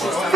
Gracias.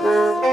Música